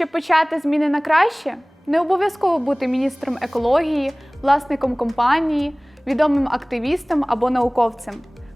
Щоб почати зміни на краще, не обов'язково бути міністром екології, власником компанії, відомим активістом або науковцем.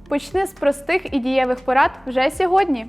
Почни з простих і дієвих порад вже сьогодні.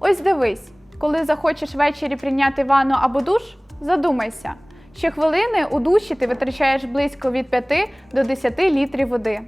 Ось дивись, коли захочеш ввечері прийняти ванну або душ, задумайся. Щохвилини у душі ти витрачаєш близько від 5 до 10 літрів води.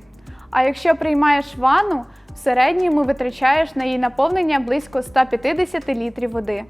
А якщо приймаєш ванну, в середньому витрачаєш на її наповнення близько 150 літрів води.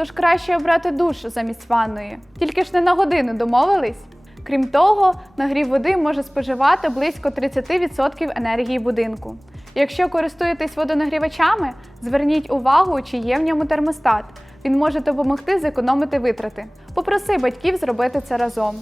Тож краще обрати душ замість ванної. Тільки ж не на годину домовились. Крім того, нагрів води може споживати близько 30% енергії будинку. Якщо користуєтесь водонагрівачами, зверніть увагу, чи є в ньому термостат. Він може допомогти зекономити витрати. Попроси батьків зробити це разом.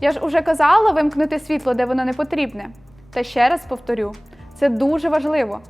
Я ж уже казала вимкнути світло, де воно не потрібне. Та ще раз повторю: це дуже важливо.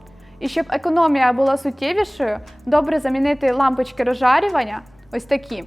І щоб економія була суттєвішою, добре замінити лампочки розжарювання ось такі.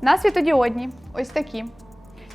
На світодіодні ось такі.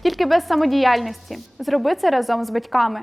Тільки без самодіяльності. Зроби це разом з батьками.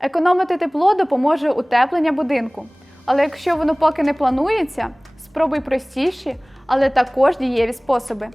Економити тепло допоможе утеплення будинку. Але якщо воно поки не планується, спробуй простіші, але також дієві способи.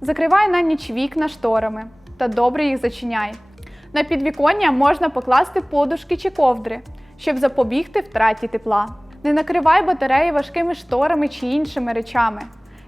Закривай на ніч вікна шторами та добре їх зачиняй. На підвіконня можна покласти подушки чи ковдри, щоб запобігти втраті тепла. Не накривай батареї важкими шторами чи іншими речами.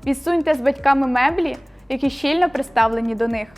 Відсуньте з батьками меблі, які щільно приставлені до них.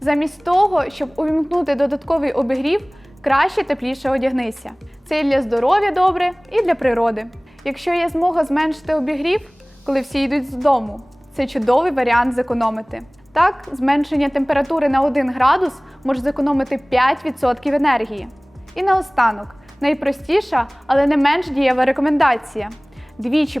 Замість того, щоб увімкнути додатковий обігрів, краще тепліше одягнися. Це і для здоров'я добре, і для природи. Якщо є змога зменшити обігрів, коли всі йдуть з дому, це чудовий варіант зекономити. Так, зменшення температури на 1 градус може зекономити 5% енергії. І наостанок, найпростіша, але не менш дієва рекомендація. Двічі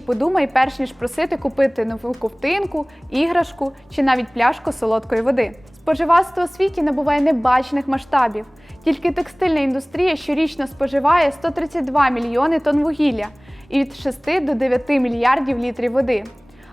подумай, перш ніж просити купити нову ковтинку, іграшку чи навіть пляшку солодкої води. Споживацтво у світі набуває небачених масштабів. Тільки текстильна індустрія щорічно споживає 132 мільйони тонн вугілля і від 6 до 9 мільярдів літрів води.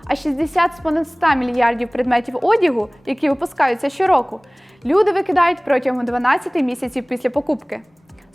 А 60 з понад 100 мільярдів предметів одягу, які випускаються щороку, люди викидають протягом 12 місяців після покупки.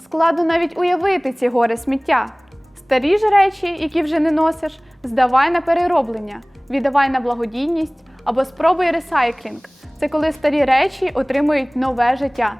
Складно навіть уявити ці гори сміття. Старі ж речі, які вже не носиш, здавай на перероблення, віддавай на благодійність або спробуй ресайклінг. Це коли старі речі отримують нове життя.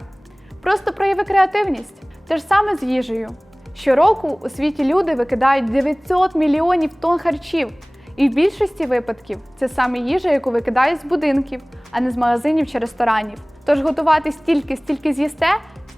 Просто прояви креативність. Те ж саме з їжею. Щороку у світі люди викидають 900 мільйонів тонн харчів. І в більшості випадків це саме їжа, яку викидають з будинків, а не з магазинів чи ресторанів. Тож готувати стільки, стільки з'їсте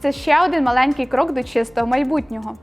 це ще один маленький крок до чистого майбутнього.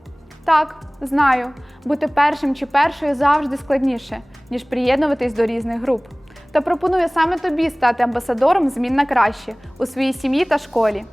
Так, знаю, бути першим чи першою завжди складніше, ніж приєднуватись до різних груп. Та пропоную саме тобі стати амбасадором змін на краще у своїй сім'ї та школі.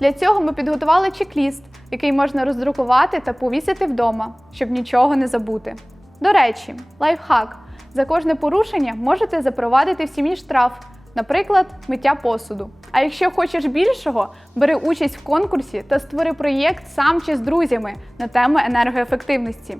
Для цього ми підготували чек-ліст, який можна роздрукувати та повісити вдома, щоб нічого не забути. До речі, лайфхак. За кожне порушення можете запровадити в сім'ї штраф, наприклад, миття посуду. А якщо хочеш більшого, бери участь в конкурсі та створи проєкт сам чи з друзями на тему енергоефективності.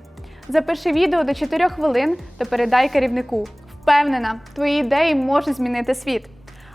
Запиши відео до 4 хвилин та передай керівнику. Впевнена, твої ідеї можуть змінити світ.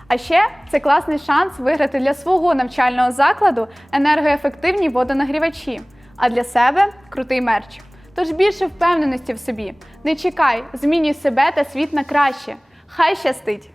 А ще це класний шанс виграти для свого навчального закладу енергоефективні водонагрівачі, а для себе крутий мерч. Тож більше впевненості в собі. Не чекай, змінюй себе та світ на краще. Хай щастить!